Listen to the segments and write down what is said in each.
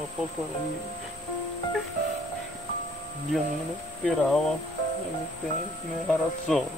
a poco de mí. Yo no lo esperaba que usted me dejara solo.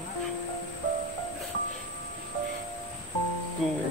Tuve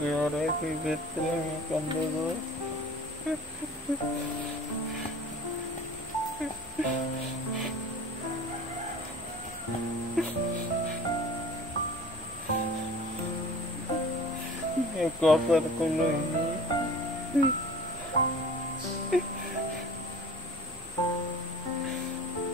lloré, fui de estrés, me cambió Me.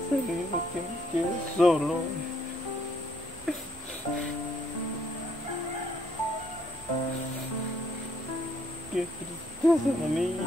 Se dijo que me quedé solo. Qué tristeza la mía.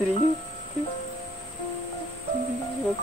Triste. De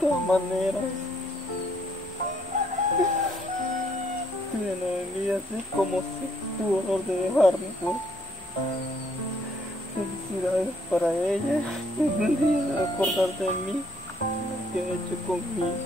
todas maneras. Que no venía así como si tuvo honor de dejarme, pues. Felicidades para ella. Un día de mí. Que ha hecho conmigo.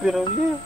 Pero bien.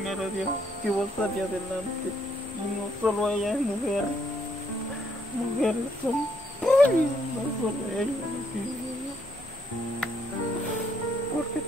Primero Dios, que vos salí adelante. Y no solo ella es mujer. Mujeres son puños, no solo ella. Porque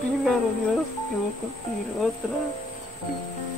primero Dios que voy a conseguir otra.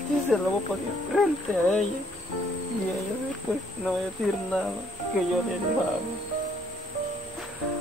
Y se la voy a poner frente a ella. Y ella después no va a decir nada que yo le dejado.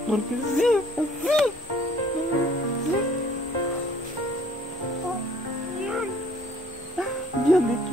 Porque sí. Sí.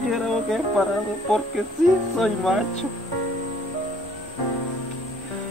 Quiero que he parado porque sí soy macho.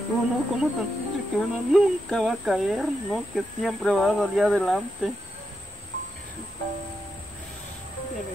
Uno como han dicho que uno nunca va a caer, ¿no? Que siempre va a salir adelante.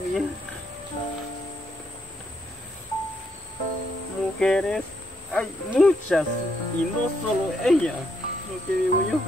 Bien. Mujeres hay muchas y no solo ella, lo que digo yo.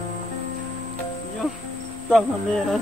Yo, de todas maneras,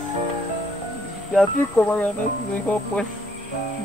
y así como ella me dijo, pues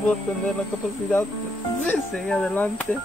vos tener la capacidad de seguir adelante.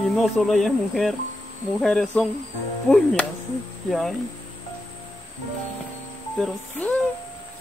Y no solo ella es mujer, mujeres son puñas que hay. Pero sí,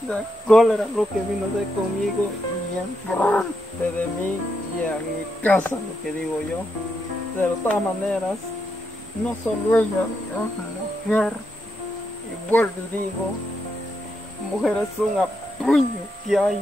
la cólera lo que vino hacer conmigo y enfrente de mí y a mi casa, lo que digo yo. De todas maneras, no solo ella es mujer. Y vuelvo y digo, mujeres son a puño que hay.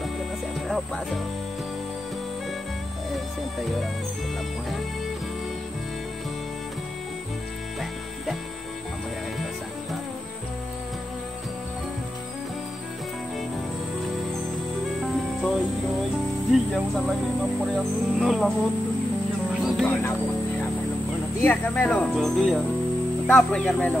Una lágrima por ella no la. No la bueno, buenos días. Carmelo. Buenos días. ¿Cómo está, pues, Carmelo?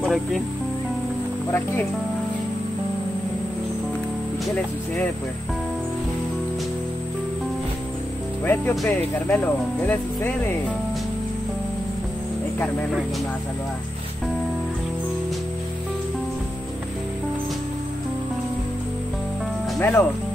Por aquí. Por aquí. ¿Y qué le sucede, pues? Cuéntame, Carmelo, ¿qué le sucede? Es Carmelo que me va a saludar. Carmelo, ¿qué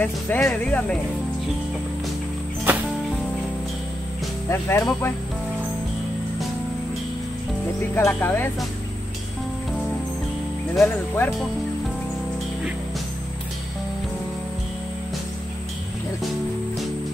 le sucede? Dígame. ¿Está enfermo, pues? ¿Le pica la cabeza? ¿Le duele el cuerpo?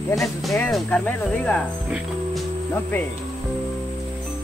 ¿Qué, le sucede, don Carmelo? Diga. No, pe.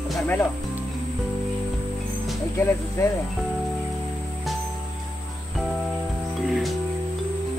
Don Carmelo. ¿Y ¿Qué le sucede?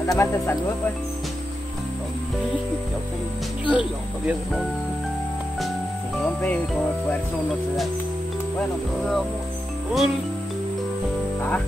Anda mal de salud, pues. Sí, hombre, con esfuerzo uno se da. Bueno, ah,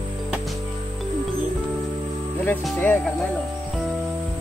¿qué le sucede, Carmelo?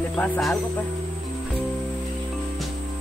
¿Le pasa algo, pues?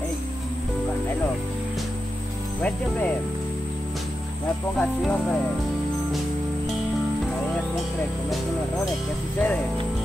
Ey, Carmelo, cuénteme. No me ponga así, hombre. La vida siempre comete errores. ¿Qué sucede?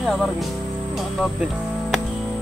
Mira, Darwin. No, date.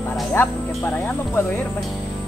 Para allá, porque para allá no puedo irme.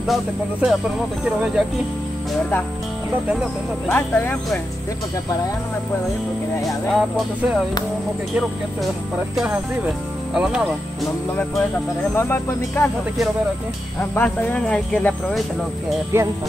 Date cuando sea, pero no te quiero ver ya aquí. De verdad. Andate, andate, andate. Va, está bien, pues. Sí, porque para allá no me puedo ir porque de allá Ah, vengo. cuando sea, yo que quiero que te parezcas así, ¿ves? A la nada. No, no me puedes aparecer. No me voy por mi casa. No te quiero ver aquí. Ah, va, está bien, hay que le aproveche lo que piensa.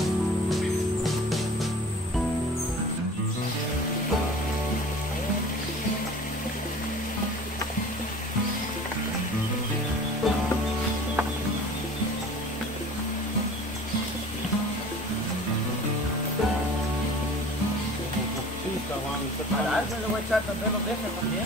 Los dejes también.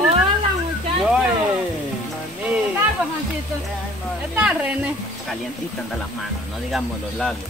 Hola muchachos. ¿Qué Mami. tal, pues, Juancito? ¿Qué tal, René? Calientita anda las manos, no digamos los labios.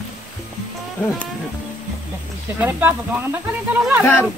¿Qué les pasa? Porque van a andar calientes los labios.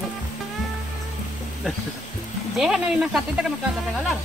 Déjeme mi mascatita que me acabas de regalar.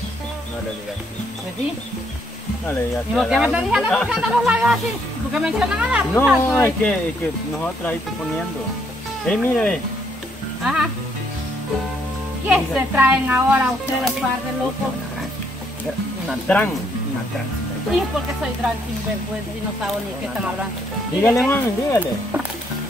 No le digas. Pues sí. ¿Y por qué me están diciendo andan los labios así? ¿Por qué mencionan a dar? No, es que, es que nosotros ahí te poniendo. Eh, mire, Ajá. ¿Qué se traen ahora ustedes, par de locos? una tran. Una tranza. ¿Y por qué soy drag sin vergüenza y no saben ni qué están hablando? Dígale, Juan, dígale.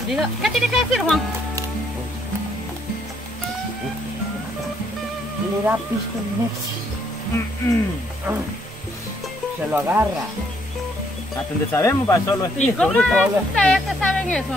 ¿Qué tiene que decir, Juan? Le da pisto Messi. Se lo agarra. Hasta donde sabemos va solo ¿Y esto. cómo ustedes que saben eso?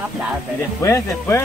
Habla, Y después, después,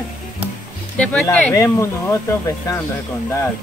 ¿Después la qué? vemos nosotros besándose con Darwin.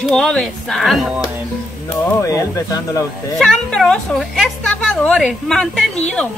Yo besando. No, em, No, él besándola a usted. Chambrosos, estafadores, mantenidos.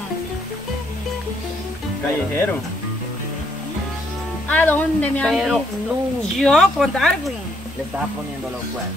Callejero. ¿A dónde me han Pero visto? no. Yo con Darwin. Le estaba poniendo los cuernos.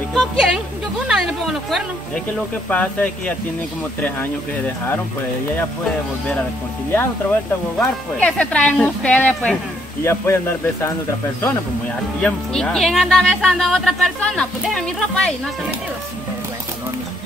Es ¿Con que, quién? Yo con nadie le pongo los cuernos. es que lo que pasa es que ya tiene como tres años que se dejaron, pues ella ya puede volver a reconciliar, otra vuelta a jugar, pues. ¿Qué se traen ustedes, pues? Y ya puede andar besando a otra persona, pues muy a tiempo. ¿Y ya. quién anda besando a otra persona? Pues déjame mi ropa ahí, no se metido.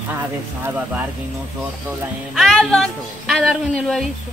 Ha besado a Darwin, nosotros la hemos ¿A visto. dónde? A Darwin ni lo he visto.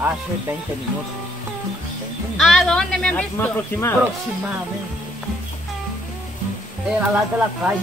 Hace 20 minutos. 20 minutos. ¿A dónde me han visto? Más aproximado. Aproximadamente. Era la de la calle.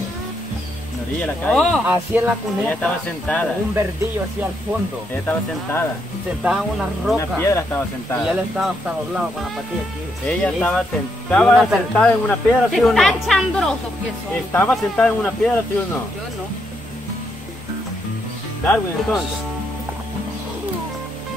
En la orilla de la calle. Oh. Así en la cuneta. Ella estaba sentada. Un verdillo así al fondo. Ella estaba sentada. Sentada en una En roca. Una piedra estaba Y sentada. él estaba hasta doblado con la patilla aquí. Ella Y estaba Y sentada, una per- sentada en una piedra, ¿sí o no? Tan chambrosos que son. Estaba sentada en una piedra, ¿sí o no? Yo no. Darwin, entonces.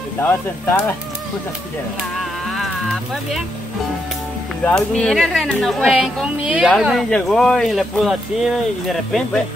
Estaba sentada en una piedra. Ah, pues bien. Y Darwin, Mire, René, no jueguen y conmigo. Darwin llegó y le puso así y de repente.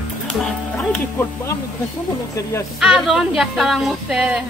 Ay, disculpame, eso no lo quería hacer. ¿A dónde estaban ustedes?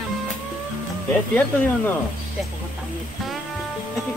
¿Es cierto, sí o no? También.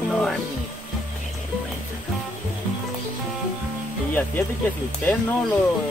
No. Y y así es de que si usted no lo,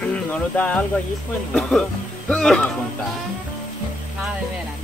no lo da algo allí, pues nosotros vamos a contar. Ah, de veras.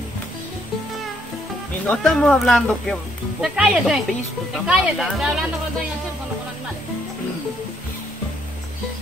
Y no estamos hablando que. Te poquito pisto, Te estamos cállese. Estoy hablando- hablando con el dueño del circo, no con los animales.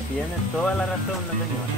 Tiene toda la razón la señora.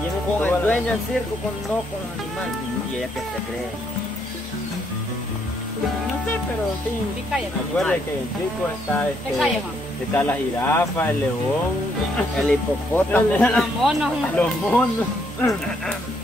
Tiene Con el dueño del circo, con, no con los animales. Y ella que se cree. No sé, pero sí. Sí, cállate. Recuerde que en Chico está, este, Te calles, está la jirafa, el león, El hipopótamo. Los monos. los monos.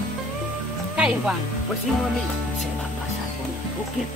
Cállate, Juan. Pues sí, mami, se va a pasar con el buque.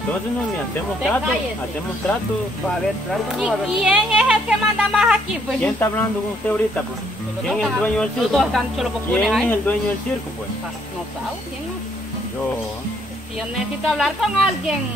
Entonces no, ni hacemos Te trato, cállese. hacemos trato. Va a haber trato, no va a ¿Y quién es el que manda más aquí? Pues ¿Quién está hablando con usted ahorita? Pues? ¿Quién es el dueño del circo? están ¿Quién es el dueño del circo? Pues No sabe, ¿quién no? yo. Si yo necesito hablar con alguien,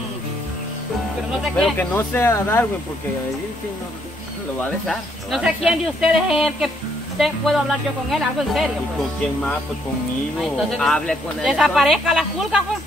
pero no sé Pero quién. que no sea Darwin, porque ahí sí no. Lo va a besar. No sé quién de ustedes es el que te- puedo hablar yo con él, algo en serio. ¿Y pues. con quién más? Pues conmigo. Ah, entonces- Hable con él. Desaparezca las pulgas, pues.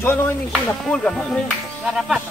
Yo no hay ninguna pulga. Garrapata.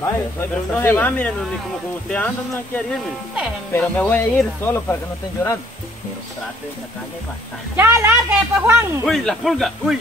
Vaya, Soy pero no se profesor. va, miren, ni como como usted anda, no quiere irme. Déjenme. Pero me voy a ir solo para que no estén llorando. Pero trate de sacarle bastante. Ya lárguese, pues, Juan. ¡Uy, la pulga! ¡Uy!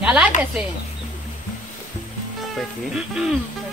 Ya lárguese. Pues sí.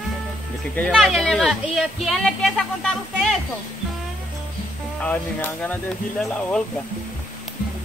¿De qué quería Nadie hablar le va. ¿Y a quién le piensa a contar usted eso? Ay, ni me dan ganas de decirle a la Olga.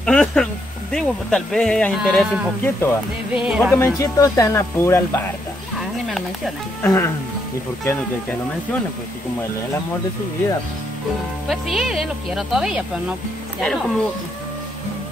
Digo, pues, tal vez ella se interese un Ah, poquito. ¿va? De veras. Porque Menchito está en la pura albarda. Ah, ni me lo menciona. ¿Y por qué no quiere que lo mencione? Pues sí, como él es el amor de su vida. Pues sí, lo quiero todavía, pero no. Ya Pero no. como,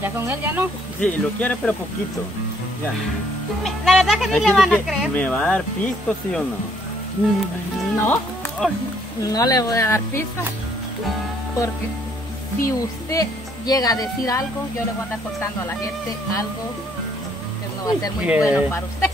Ya con él ya no. sí, lo quiere, pero poquito. Ya. La verdad que ni le que van a que creer. ¿Me va a dar pisto, sí o no? No, no le voy a dar pista. Porque si usted llega a decir algo, yo le voy a estar contando a la gente algo que no va a ser muy bueno para usted.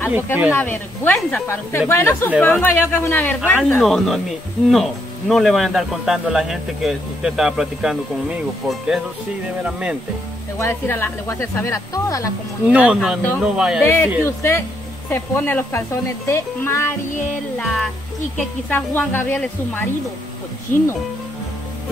Algo ¿Y que es una vergüenza para usted. Le- bueno, le- supongo yo que es una vergüenza. Ah, no, no, mi, no. No le van a andar contando a la gente que usted estaba platicando conmigo, porque eso sí, de veramente. Le voy a decir a la, le voy a hacer saber a toda la comunidad. No, no, a no vaya a de decir. que usted se pone los calzones de Mariela y que quizás Juan Gabriel es su marido, cochino.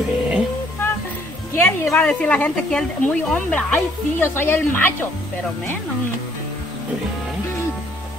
¿Qué? ¿Quién iba a decir la gente que él es muy hombre? Ay, sí, yo soy el macho, pero menos.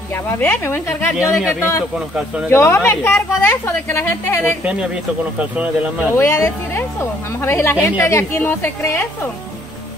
Ya va a ver, me voy a encargar yo ¿Quién de me ha que visto todo. con los calzones Yo de la me encargo de eso, de que la gente se dé. Usted me ha visto con los calzones de la madre. Yo voy a decir eso. Vamos a ver si la gente ha de aquí visto. no se cree eso.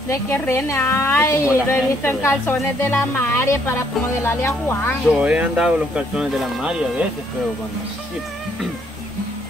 De que René, ay, Como la lo he visto en calzones de la María para modelarle a Juan. Yo he andado los calzones de la María a veces, pero cuando... sí,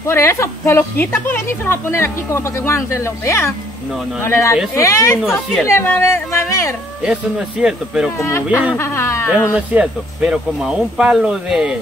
Por eso, se los quita por venirse a poner aquí como para que Juan se los vea. No, no, No le da. eso sí no es sí cierto. le va a ver. Va a ver. Eso no es cierto, pero como bien, eso no es cierto. Pero como a un palo de,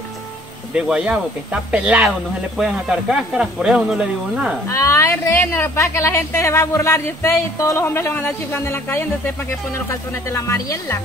de guayabo que está pelado no se le pueden sacar cáscaras, por eso no le digo nada. Ay, René, para que la gente se va a burlar de usted y todos los hombres le van a andar chiflando en la calle donde sepan que pone los calzones de la Mariela.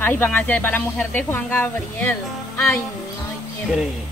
Ay, van a hacer para la mujer de Juan Gabriel. Ay, no, ay, qué- ¿Cree?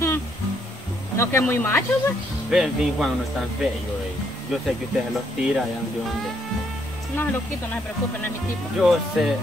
Mm. No, que es muy macho, pues. En fin, Juan no es tan feo. eh. Yo sé que usted se los tira de donde. No se lo quito, no se preocupe, no es mi tipo. Yo sé.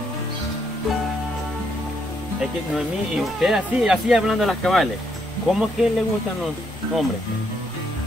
Es que Noemí, y usted así, así hablando de las cabales, ¿cómo es que le gustan los hombres?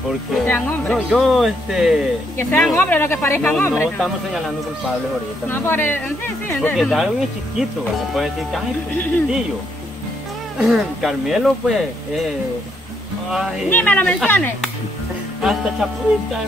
Porque. Que sean hombres. No, yo este. Que sean no, hombres, no que parezcan no, hombres. No estamos señalando culpables ahorita. No, por el... Sí, sí, Porque sí. Darwin es chiquito, ¿va? se puede decir que ay, pues, chiquitillo. Carmelo, pues, eh, ay, Ni me lo mencione, hasta chapulita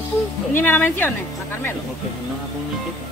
ni me lo mencione, a Carmelo. Porque no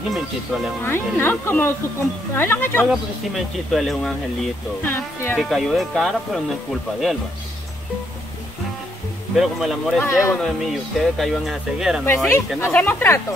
un Menchito, él es un Ay, angelito. no, como su... Ay, lo han hecho. Oiga, porque Menchito él es un angelito. Ah, sí, Que cayó de cara, pero no es culpa de él, ¿va? Pero como el amor es Ah. ciego, no es mío, usted cayó en esa ceguera, Pues no decir sí, que no. hacemos trato.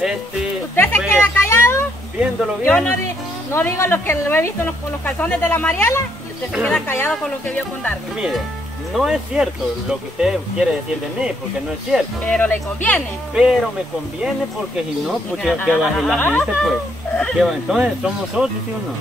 Este, Usted se pues, queda callado, Viéndolo bien. yo no, di- no digo lo que lo he visto en los, con los calzones de la Mariela y usted se queda callado con lo que vio con Darwin. Mire, no es cierto lo que usted quiere decir de mí, porque no es cierto. Pero le conviene. Pero me conviene porque si no, pues ¿qué qué va a decir la gente, pues? ¿Qué va? Entonces, ¿somos socios, sí o no?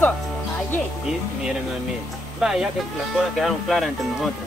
Socios, allí. Y miren, no mío. Vaya que las cosas quedaron claras entre nosotros.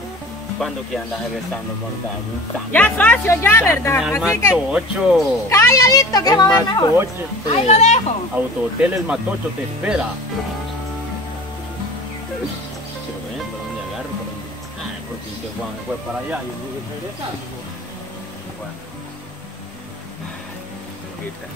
Cuando que andas besando por? Ya socio, ya, ¿verdad? Así que matocho. calladito que El va a ver mejor. matocho. este, Ahí lo dejo. Autohotel El Matocho te espera. Y que Juan fue para allá y yo que regresar. Bueno. Olguita.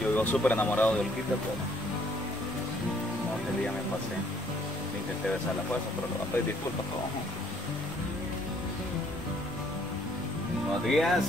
Yo vivo súper enamorado de Olguita, pero no, ese día me pasé. Me intenté besar la fuerza, pero le voy a pedir disculpas a todos. Buenos días.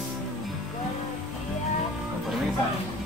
Con permiso.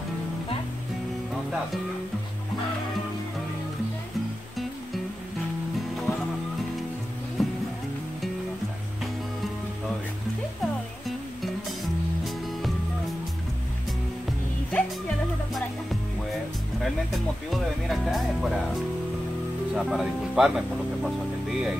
Disculparme por lo que pasó aquel día y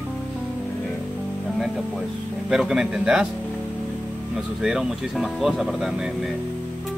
eh, realmente pues espero que me entendas. Me sucedieron muchísimas cosas, ¿verdad? Me, me,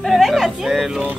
me entraron celos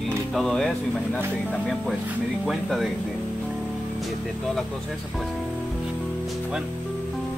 y todo eso, imagínate, y también pues me di cuenta de, de, de- de todas las cosas esas, pues bueno,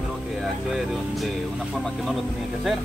creo que actué de, de una forma que no lo tenía que hacer.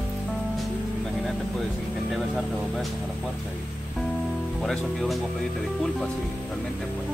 Imagínate, pues intenté besarte dos veces a la fuerza y por eso es que yo vengo a pedirte disculpas y realmente pues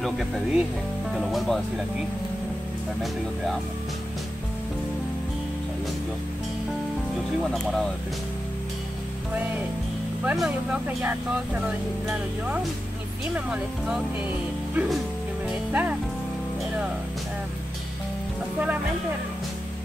lo que te dije, te lo vuelvo a decir aquí, realmente yo te amo. O sea, yo, yo, yo sigo enamorado de ti. Pues, bueno, yo creo que ya todo se lo dije claro yo. Y sí me molestó que, que me besara, pero em, solamente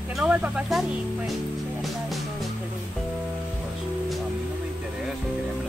que no vuelva a pasar y pues ya está todo lo que le dije. Pues a mí no me interesa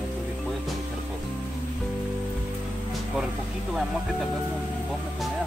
por el poquito de amor que tal vez vos me tenés,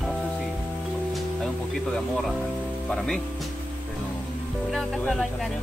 no sé si hay un poquito de amor para mí, pero Creo que solo hay cariño.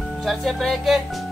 ¿Luchar siempre de qué?